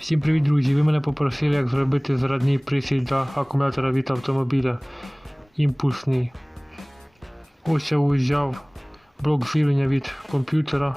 Всім привіт, друзі! Ви мене попросили, як зробити зарядний пристрій для акумулятора від автомобіля імпульсний. Ось я взяв блок живлення від комп'ютера,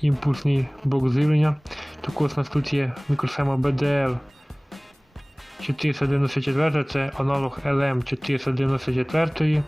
імпульсний блок живлення. Також у нас тут є мікросхема BDL 494, це аналог LM 494.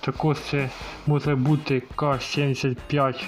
Також це може бути К7500.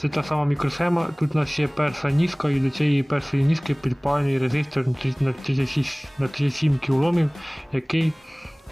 Це та сама мікросхема. Тут у нас є перша ніска і до цієї першої ніски підпаяний резистор на 30 на 36 на 37 кОм, який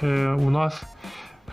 е, у нас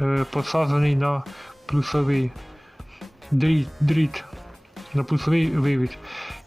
е, посаджений на плюсовий дріт, дріт, на плюсовий вивід.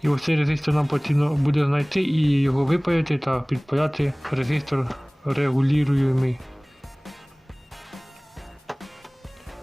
І ось цей резистор нам потрібно буде знайти і його випаяти та підпаяти резистор регулюємий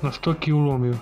на 100 кОм.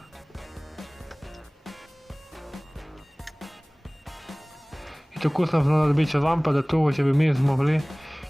Також нам знадобиться лампа для того, щоб ми змогли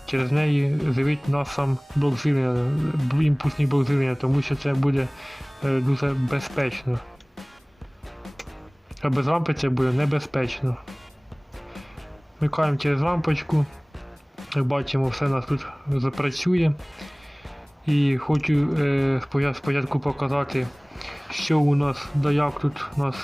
через неї живити наш сам блок б- імпульсний блок живлення, тому що це буде е, дуже безпечно. А без лампи це буде небезпечно. Вмикаємо через лампочку. Як бачимо, все у нас тут запрацює. І хочу е, спочатку показати, що у нас, да як тут у нас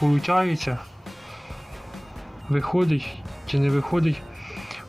виходить виходить чи не виходить.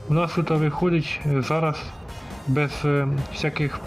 У нас тут виходить е, зараз без е, всяких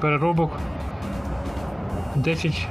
переробок 10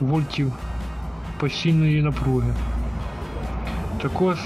вольтів постійної напруги. Також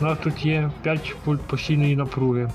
у нас тут є 5 вольт постійної напруги.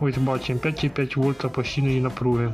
Ось бачимо 5,5 вольта постійної напруги.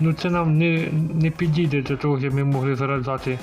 Ну це нам не, не підійде для того, щоб ми могли заряджати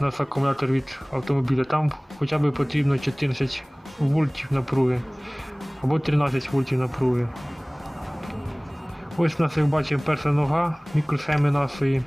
наш акумулятор від автомобіля. Там хоча б потрібно 14 вольтів напруги або 13 вольтів напруги. Ось у нас, як бачимо, перша нога мікросхеми нашої.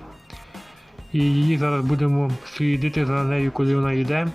І її зараз будемо слідити за нею, коли вона йде.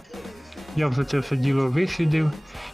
Я вже це все діло вислідив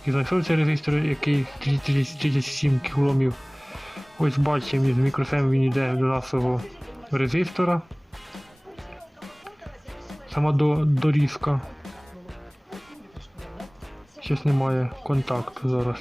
і знайшов цей резистор, який 37 кіломів. Ось бачимо, із мікросхеми він йде до нашого резистора. Сама до, дорізка. Щось немає контакту зараз.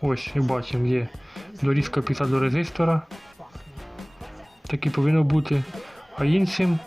Ось, як бачимо, є дорізка після до резистора. Так і повинно бути. А іншим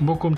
боком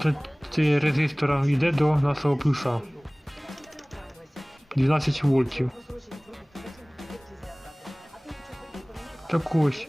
резистора йде до нашого плюса. 12 вольтів. Так ось.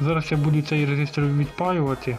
Зараз я буду цей резистор відпаювати.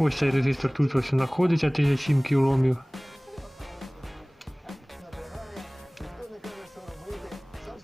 Ось цей резистор тут ось знаходиться 37 кіломів.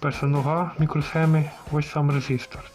Перша нога мікросхеми, ось сам резистор.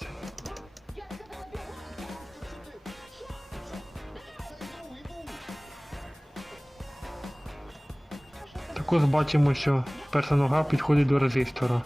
Також бачимо, що перша нога підходить до резистора.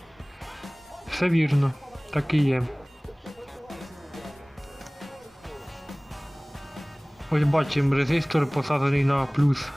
Все вірно, так і є. Ось бачимо резистор посаджений на плюс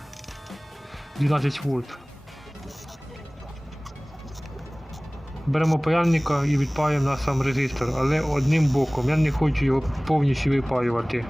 12 вольт. Беремо паяльника і відпаюємо на сам резистор, але одним боком. Я не хочу його повністю випаювати.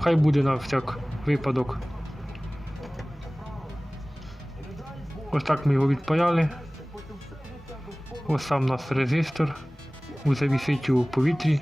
Хай буде на всяк випадок. Ось так ми його відпаяли. Ось сам у нас резистор. Уже висить у повітрі.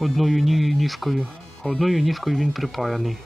Одною ні- ніскою, а одною ніскою він припаяний.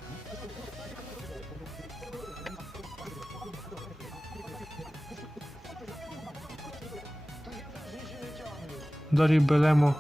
Далі беремо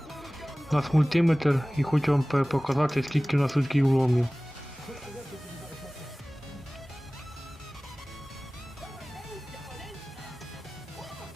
наш мультиметр і хочу вам показати, скільки у нас тут вломів.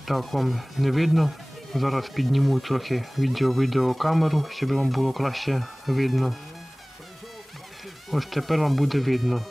Так, вам не видно. Зараз підніму трохи відео-відеокамеру, щоб вам було краще видно. Ось тепер вам буде видно.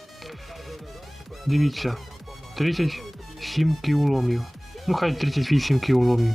Дивіться, 37 кіломів. Ну хай 38 кіломів.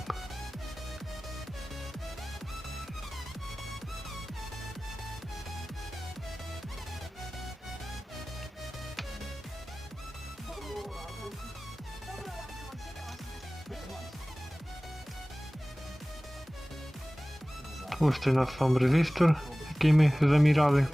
Це наш сам резистор, який ми заміряли.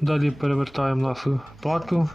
Далі перевертаємо нашу плату.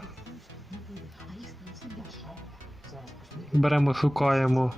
Беремо, шукаємо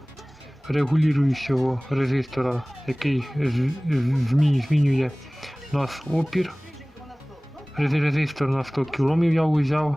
регулюючого резистора, який змінює наш опір. Резистор на 100 км я взяв.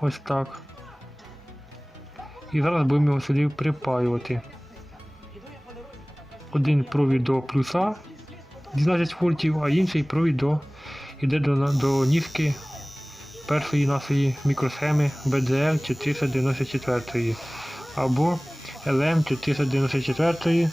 Ось так. І зараз будемо його сюди припаювати. Один провід до плюса 12 вольтів, а інший провід до, йде до, до ніжки першої нашої мікросхеми BDL 494 або LM 494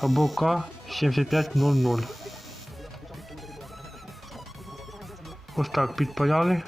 або К7500. Ось так підпаяли.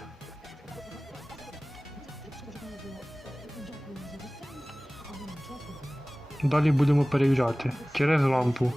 Далі будемо перевіряти через лампу.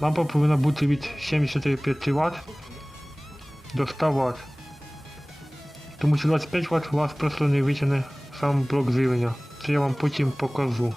Лампа повинна бути від 75 Вт до 100 Вт. Тому що 25 Вт у вас просто не витягне сам блок живлення. Це я вам потім покажу.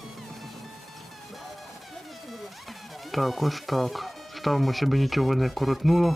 Так, ось так. Ставимо, щоб нічого не коротнуло.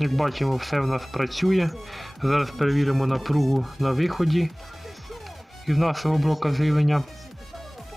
Як бачимо, все в нас працює. Зараз перевіримо напругу на виході із нашого блока живлення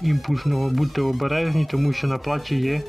імпульсного. Будьте обережні, тому що на платі є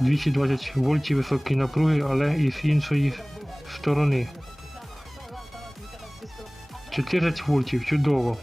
220 вольтів високої напруги, але і з іншої сторони. 14 вольтів, чудово.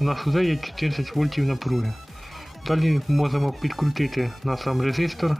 У нас вже є 14 вольтів напруги. Далі можемо підкрутити на сам резистор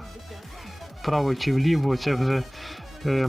вправо чи вліво, це вже е,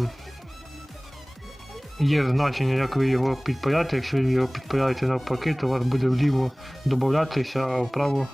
є значення, як ви його підпаяти. Якщо ви його підпаяєте навпаки, то у вас буде вліво додатися, а вправо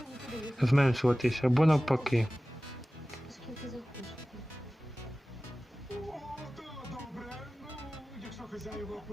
зменшуватися, або навпаки.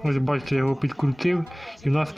Ось бачите, я його підкрутив і в нас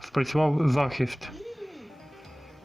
спрацював захист.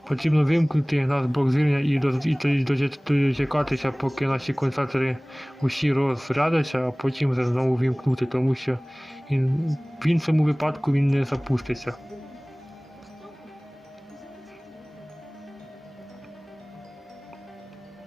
Потрібно вимкнути наш блок живлення і, до, і дочекатися, поки наші конденсатори усі розрядяться, а потім вже знову вимкнути, тому що в іншому випадку він не запуститься.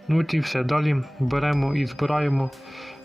Ну от і все. Далі беремо і збираємо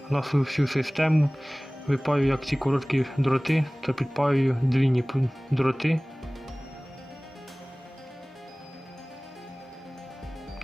нашу всю систему. Випаю як ці короткі дроти та підпаюю длінні п- дроти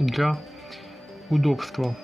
для удобства.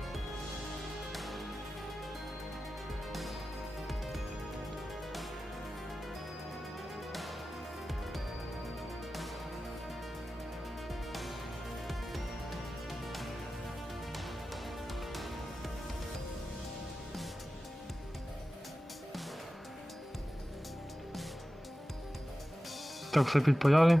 Так, все підпаяли.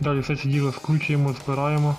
Далі все це діло скручуємо, збираємо.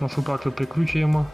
Нашу плату прикручуємо.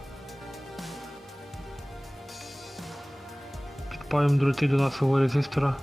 Підпаємо дроти до нашого резистора,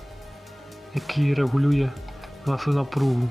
який регулює нашу напругу.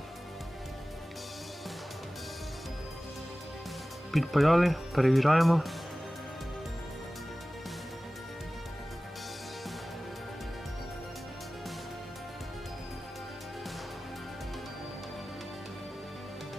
Підпаяли, перевіряємо.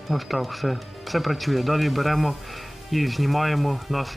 Ось так, все. Все працює. Далі беремо і знімаємо наш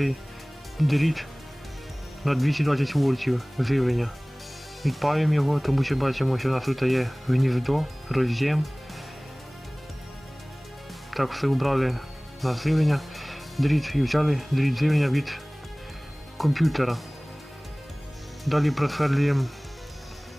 дріт на 220 вольтів живлення. Відпаємо його, тому що бачимо, що у нас тут є гніздо, роз'єм. Так, все убрали на живлення. Дріт і взяли дріт живлення від комп'ютера. Далі просверлюємо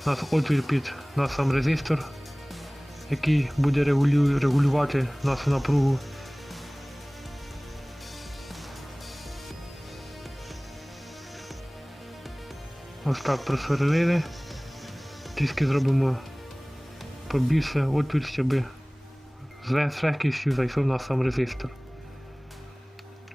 наш отвір під наш сам резистор який буде регулю... регулювати нашу напругу. Ось так просверлили. Трішки зробимо побільше отвір, щоб з легкістю зайшов на сам резистор.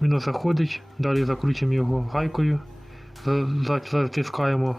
Він заходить, далі закручуємо його гайкою За- за- Затискаємо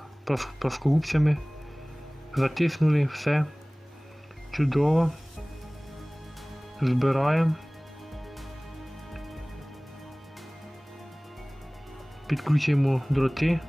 плоскогубцями. Затиснули, все. Чудово. Збираємо. Підключуємо дроти.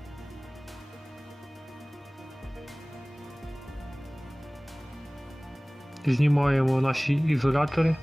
Знімаємо наші ізолятори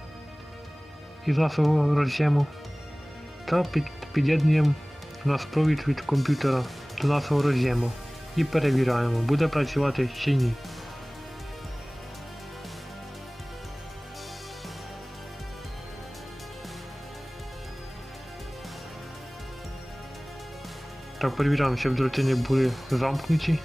із нашого роз'єму та під, під'єднуємо наш провід від комп'ютера до нашого роз'єму і перевіряємо, буде працювати чи ні. Так, перевіряємо, щоб дроти не були замкнуті.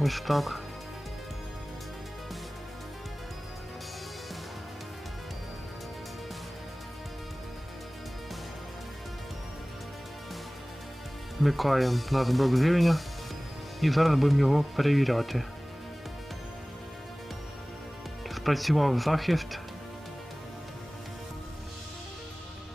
Ось так. Вмикаємо наш блок живлення і зараз будемо його перевіряти. Спрацював захист.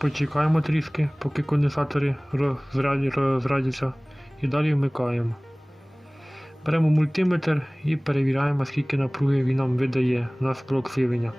Почекаємо трішки, поки конденсатори розрядяться і далі вмикаємо. Беремо мультиметр і перевіряємо, скільки напруги він нам видає наш блок живлення.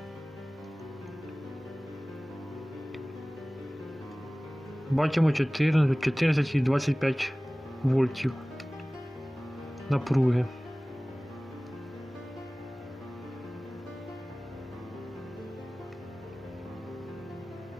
Бачимо 14, 14 25 вольтів напруги.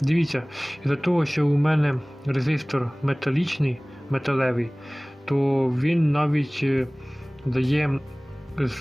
Дивіться, із-за того, що у мене резистор металічний, металевий, то він навіть е, дає,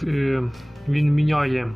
е, він міняє,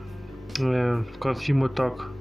е, скажімо так,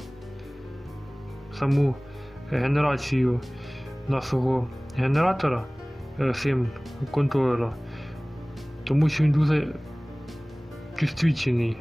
саму генерацію нашого генератора сим контролера, тому що він дуже чувствительний,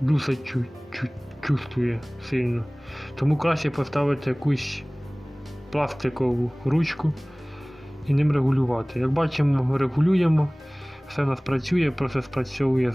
дуже чу, чу, чувствує сильно. Тому краще поставити якусь пластикову ручку і ним регулювати. Як бачимо, регулюємо, все у нас працює, просто спрацьовує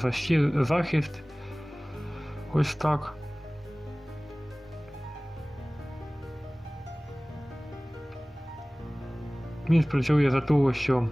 захист. Ось так. Він спрацьовує за того, що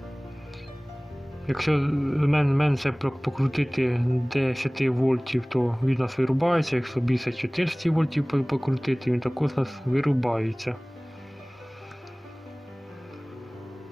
якщо мен, менше покрутити 10 вольтів, то він нас вирубається, якщо більше 14 вольтів покрутити, він також нас вирубається.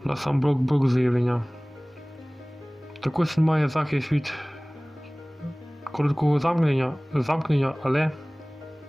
На сам блок блок живлення. Також він має захист від короткого замкнення, замкнення але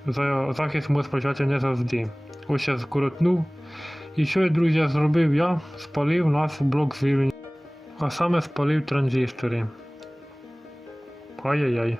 за захист може спрацювати не завжди. Ось я скоротнув. І що, друзі, зробив? Я спалив наш блок живлення. А саме спалив транзистори. Ай-яй-яй.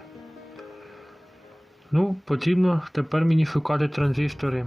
Ну, потрібно тепер мені шукати транзистори.